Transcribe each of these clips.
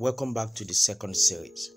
welcome back to the second series.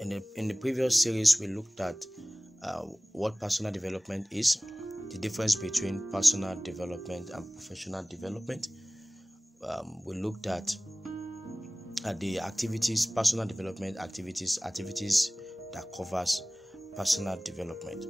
In the in the previous series, we looked at uh, what personal development is, the difference between personal development and professional development. Um, we looked at at the activities, personal development activities, activities that covers personal development.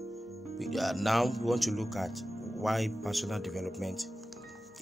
We, uh, now we want to look at why personal development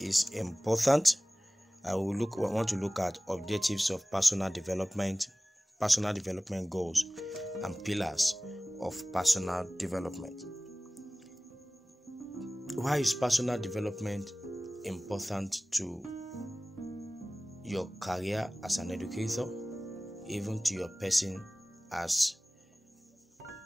is important. I will look we want to look at objectives of personal development, personal development goals, and pillars of personal development. Why is personal development important to your career as an educator, even to your person as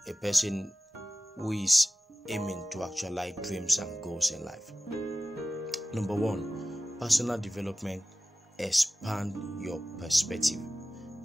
a person who is aiming to actualize dreams and goals in life? Number one, personal development expand your perspective.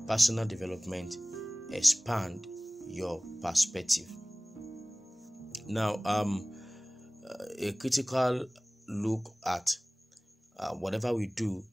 Personal development expand your perspective. Now, um, uh, a critical look at uh, whatever we do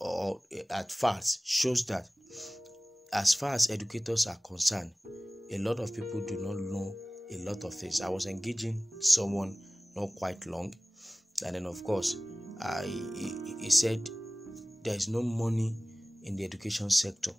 or at facts shows that as far as educators are concerned, a lot of people do not know a lot of things. I was engaging someone not quite long, and then of course, I he, he said there is no money in the education sector,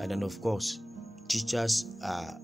and then of course, teachers are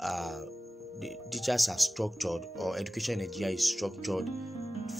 are the teachers are structured or education in Nigeria is structured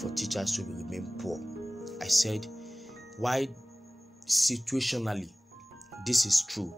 for teachers to remain poor. I said, why situationally this is true,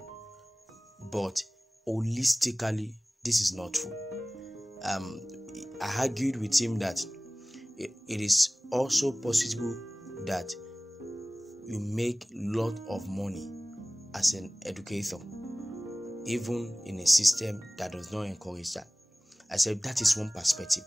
but holistically this is not true. Um, I argued with him that it, it is also possible that you make lot of money as an educator, even in a system that does not encourage that. I said that is one perspective.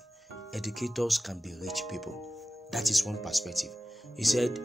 Educators can be rich people. That is one perspective. He said,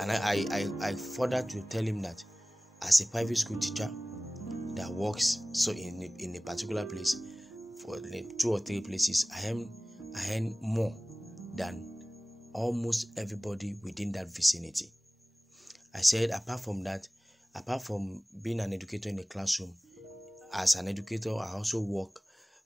and I, I, I further to tell him that as a private school teacher that works so in a, in a particular place for two or three places, I am I earn more than almost everybody within that vicinity. I said, apart from that, apart from being an educator in a classroom, as an educator, I also work,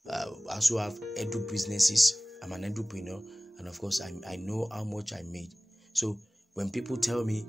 uh, I also have edu businesses. I'm an entrepreneur, and of course, I, I know how much I made. So when people tell me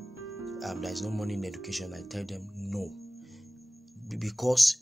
um, there is no money in education, I tell them no, because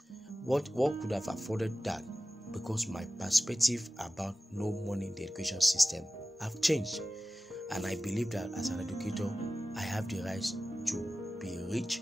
what what could have afforded that? Because my perspective about no money in the education system have changed, and I believe that as an educator, I have the right to be rich.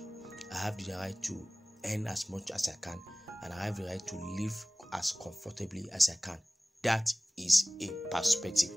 I have the right to earn as much as I can, and I have the right to live as comfortably as I can. That is a perspective.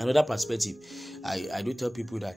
Another perspective, I, I do tell people that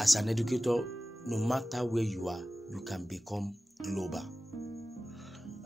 as an educator, no matter where you are, you can become global.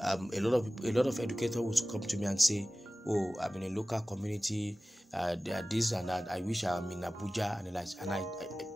Um, a lot of a lot of educators would come to me and say, "Oh, I'm in a local community. Uh, there are this and that. I wish I'm in Abuja." And like, and I, I,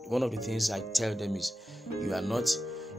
one of the things I tell them is, you are not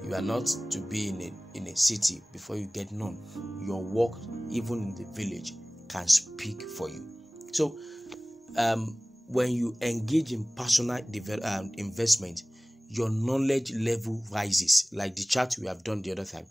you are not to be in a in a city before you get known. Your work, even in the village, can speak for you. So, um, when you engage in personal develop, um, investment, your knowledge level rises. Like the chart we have done the other time,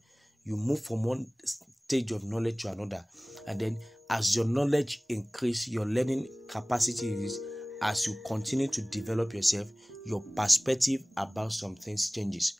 you move from one stage of knowledge to another, and then as your knowledge increase, your learning capacity is as you continue to develop yourself, your perspective about some things changes.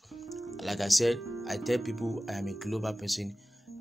Like I said, I tell people I am a global person.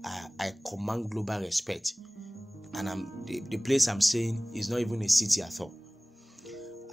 I, I command global respect, and I'm the, the place I'm saying is not even a city at all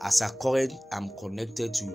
as a current i'm connected to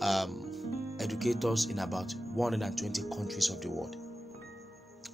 um, educators in about 120 countries of the world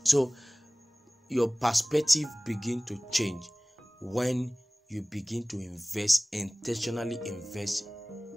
so your perspective begin to change when you begin to invest intentionally invest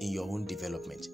in your own development.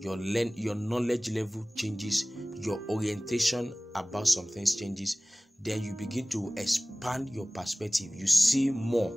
Your learn your knowledge level changes your orientation about some things changes then you begin to expand your perspective. You see more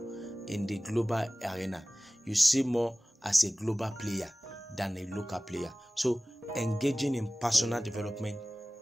in the global arena. You see more as a global player than a local player. So engaging in personal development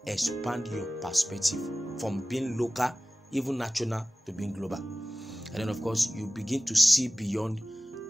expand your perspective from being local even national to being global. And then of course you begin to see beyond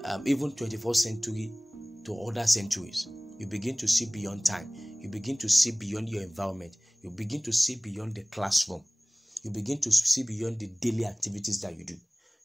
um, even 21st century to other centuries. You begin to see beyond time. You begin to see beyond your environment. You begin to see beyond the classroom. You begin to see beyond the daily activities that you do.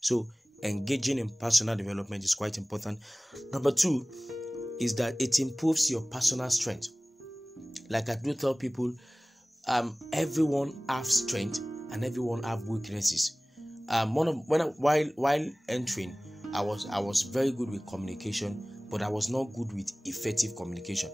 So engaging in personal development is quite important. Number two is that it improves your personal strength. Like i do tell people um everyone have strength and everyone have weaknesses. Um one of when I, while while entering i was i was very good with communication but i was not good with effective communication.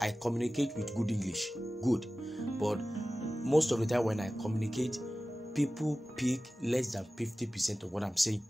I communicate with good english good but most of the time when i communicate people pick less than 50% of what i'm saying.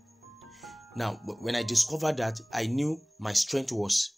Now when i discovered that i knew my strength was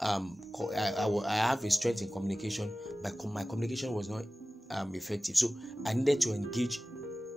um I, I, I have a strength in communication but my communication was not um, effective. So i needed to engage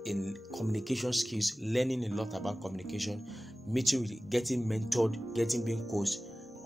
in communication skills learning a lot about communication meeting with getting mentored getting being coached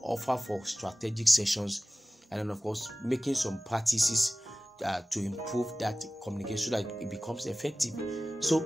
offer for strategic sessions and then of course making some practices uh, to improve that communication so that it becomes effective. So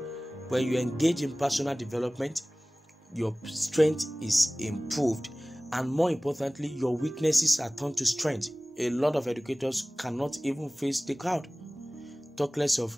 when you engage in personal development your strength is improved. And more importantly your weaknesses are turned to strength. A lot of educators cannot even face the crowd talk less of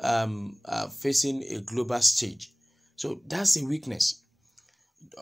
um, uh, facing a global stage. So that's a weakness.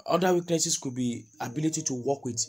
Other weaknesses could be ability to work with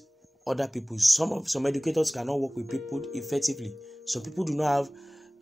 other people. Some of some educators cannot work with people effectively. Some people do not have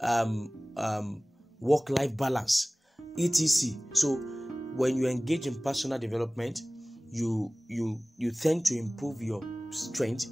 um, um, work life balance etc. So when you engage in personal development you you you tend to improve your strength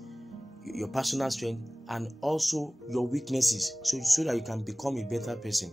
your personal strength and also your weaknesses so so that you can become a better person.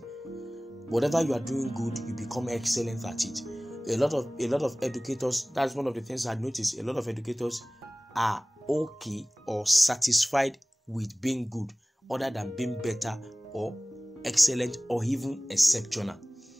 Whatever you are doing good you become excellent at it. A lot of a lot of educators that's one of the things i noticed a lot of educators are okay or satisfied with being good other than being better or excellent or even exceptional.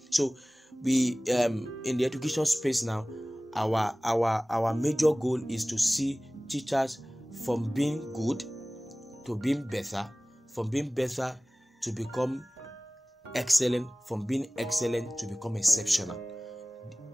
So we um in the education space now our our our major goal is to see teachers from being good to being better from being better to become excellent from being excellent to become exceptional.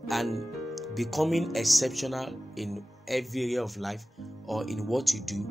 And becoming exceptional in every area of life or in what you do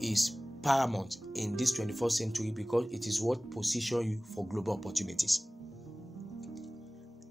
is paramount in this 21st century because it is what position you for global opportunities.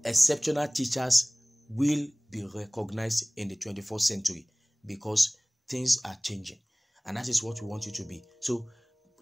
Exceptional teachers will be recognized in the 21st century because things are changing and that is what we want you to be. So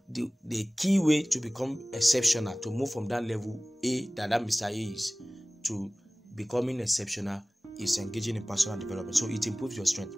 the, the key way to become exceptional to move from that level a that that mr a is to becoming exceptional is engaging in personal development. So it improves your strength.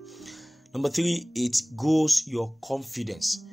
Number three it grows your confidence.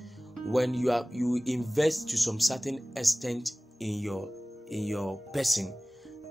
When you are you invest to some certain extent in your in your person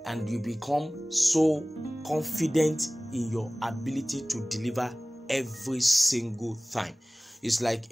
and you become so confident in your ability to deliver every single time. It's like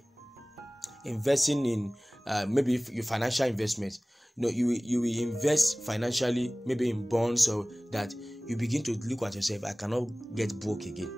investing in uh, maybe your financial investment you know you you will invest financially maybe in bonds so that you begin to look at yourself i cannot get broke again.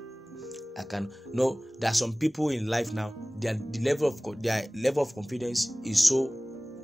I can no there are some people in life now their the level of their level of confidence is so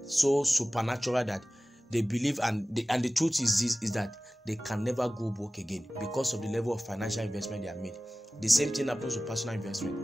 so supernatural that they believe and the, and the truth is this is that they can never go broke again because of the level of financial investment they have made. The same thing happens to personal investment.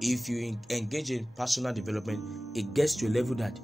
If you engage in personal development it gets to a level that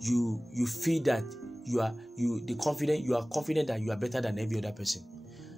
you you feel that you are you the confident you are confident that you are better than every other person.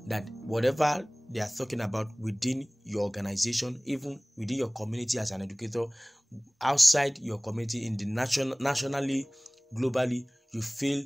That whatever they are talking about within your organization even within your community as an educator outside your community in the national nationally globally you feel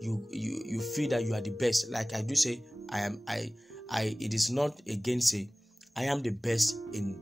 you you you feel that you are the best. Like i do say i am i i it is not again say i am the best in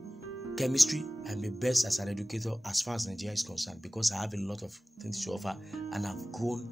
chemistry. I'm the best as an educator as far as nigeria is concerned because i have a lot of things to offer and i've grown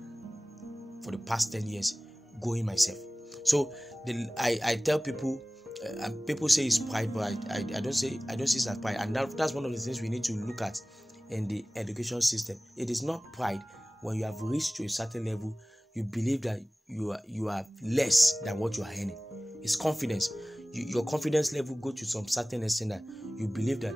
for the past 10 years going myself. So the i i tell people uh, and people say it's pride but I, I i don't say i don't see it as pride. And that, that's one of the things we need to look at in the education system. It is not pride when you have reached to a certain level you believe that you are you are less than what you are earning. It's confidence. You, your confidence level go to some certain extent that you believe that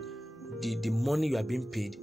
the the money you are being paid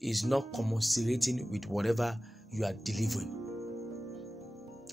is not commensurating with whatever you are delivering.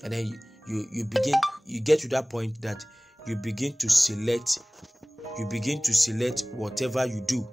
And then you, you you begin you get to that point that you begin to select you begin to select whatever you do.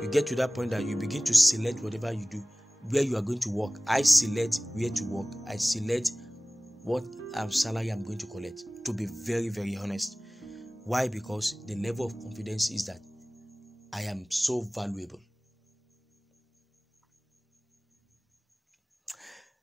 You get to that point that you begin to select whatever you do where you are going to work. I select where to work. I select what um, salary i'm going to collect to be very very honest. Why? Because the level of confidence is that i am so valuable.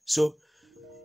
So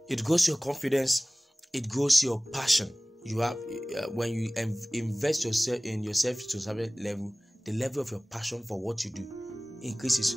it grows your confidence. It grows your passion. You have uh, when you invest yourself in yourself to a certain level the level of your passion for what you do increases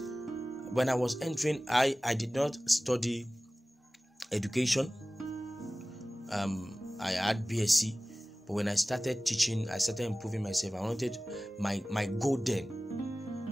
when i was entering i i did not study education. Um i had bsc but when i started teaching i started improving myself. I wanted my my goal then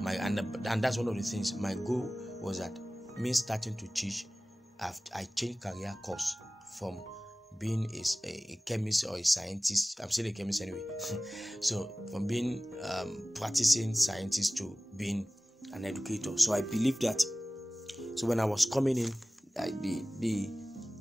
my and, and that's one of the things. My goal was that me starting to teach after i changed career course from being a, a, chemist or a scientist. I'm still a chemist anyway. So from being um, practicing scientist to being an educator so i believe that so when i was coming in I, the the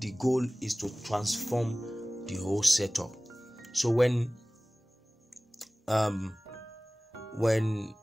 the goal is to transform the whole setup so when um when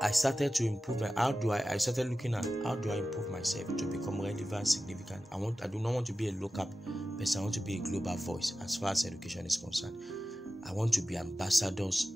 I started to improve my how do I I started looking at how do I improve myself to become relevant, significant. I want I do not want to be a local person, I want to be a global voice as far as education is concerned. I want to be ambassadors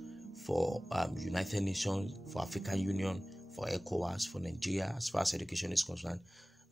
for um, United Nations, for African Union, for ECOWAS, for Nigeria as far as education is concerned.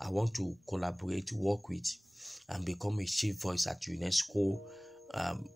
I want to collaborate, work with, and become a chief voice at UNESCO um,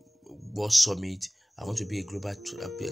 World Summit. I want to be a global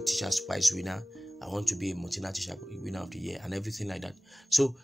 teachers prize winner. I want to be a multinational teacher winner of the year and everything like that. So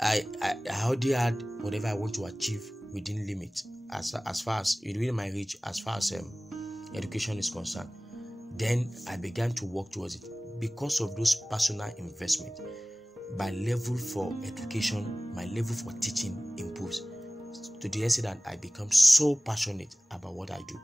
I, I, I already had whatever I want to achieve within limit as as far as within my reach as far as um, education is concerned. Then I began to work towards it because of those personal investment. My level for education, my level for teaching improves. To the extent that I become so passionate about what I do.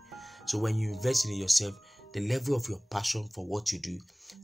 So when you invest in yourself, the level of your passion for what you do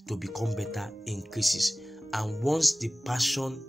to become better increases. And once the passion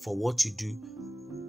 for what you do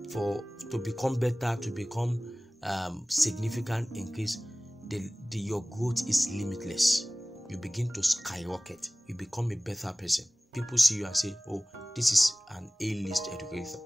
for to become better to become um, significant increase the, the your growth is limitless. You begin to skyrocket. You become a better person. People see you and say oh this is an a-list educator.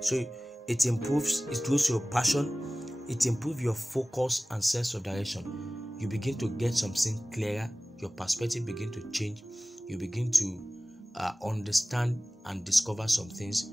So it improves it grows your passion it improves your focus and sense of direction. You begin to get something clearer your perspective begin to change you begin to uh, understand and discover some things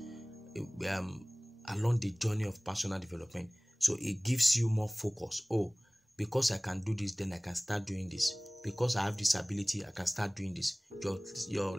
um, along the journey of personal development. So it gives you more focus. Oh because i can do this then i can start doing this. Because i have this ability i can start doing this. Your your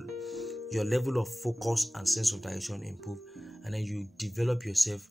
your level of focus and sense of direction improve and then you develop yourself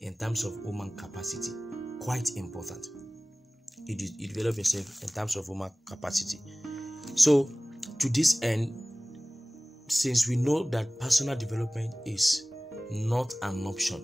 in terms of human capacity quite important you, develop yourself in terms of human capacity so, to this end, since we know that personal development is not an option,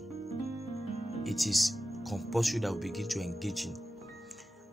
it is compulsory that we begin to engage in.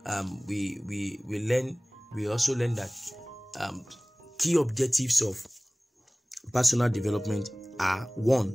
Um, we we we learn. We also learn that um, key objectives of personal development are one,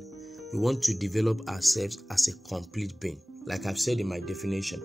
we want to develop ourselves as a complete being. Like I've said in my definition,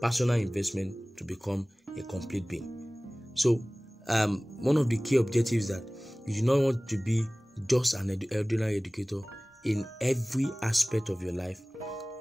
personal investment to become a complete being. So um, one of the key objectives that you do not want to be just an edu- ordinary educator in every aspect of your life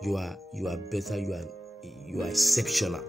you are you are better you are you are exceptional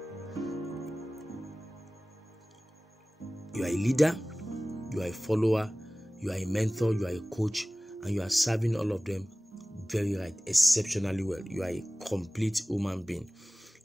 you are a leader you are a follower you are a mentor you are a coach and you are serving all of them very right exceptionally well you are a complete human being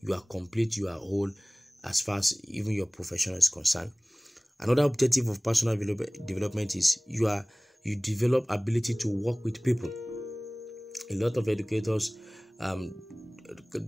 you are complete you are whole as far as even your profession is concerned Another objective of personal development is you are you develop ability to work with people. A lot of educators um,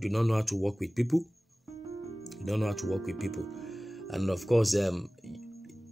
do not know how to work with people. You don't know how to work with people, and of course, um,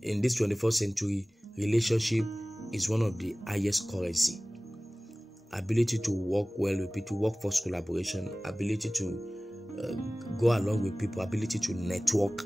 in this 21st century, relationship is one of the highest currency. Ability to work well with people, workforce collaboration, ability to uh, go along with people, ability to network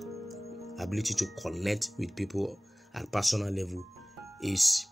ability to connect with people at personal level is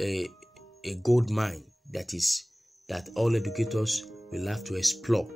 a, a gold mine that is that all educators will have to explore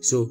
so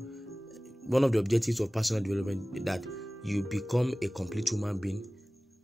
one of the objectives of personal development is that you become a complete human being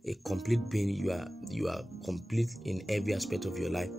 a complete being you are you are complete in every aspect of your life.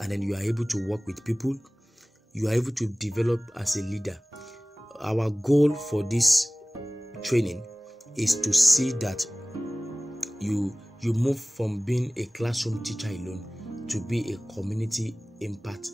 And then you are able to work with people. You are able to develop as a leader. Our goal for this training is to see that you you move from being a classroom teacher alone to be a community impact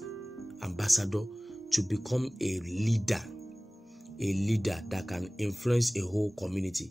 ambassador to become a leader a leader that can influence a whole community.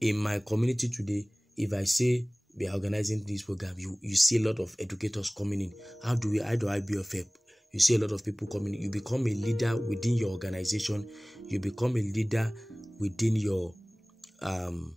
In my community today if i say we are organizing this program you you see a lot of educators coming in. How do we how do i be of help? You see a lot of people coming in. You become a leader within your organization. You become a leader within your um,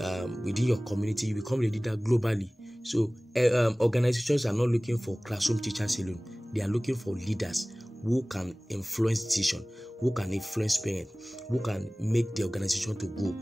um, within your community. You become a leader globally. So uh, um, organizations are not looking for classroom teachers alone. They are looking for leaders who can influence decision who can influence parents who can make the organization to go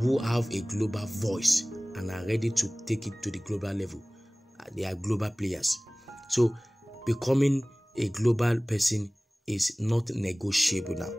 who have a global voice and are ready to take it to the global level. Uh, they are global players. So becoming a global person is not negotiable now.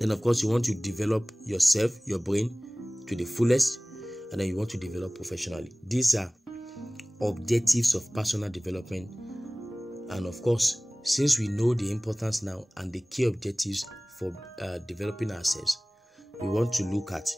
Then of course you want to develop yourself your brain to the fullest and then you want to develop professionally. These are objectives of personal development. And of course since we know the importance now and the key objectives for uh, developing ourselves we want to look at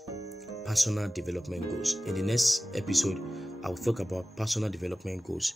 personal development goals. In the next episode i will talk about personal development goals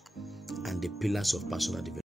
and the pillars of personal development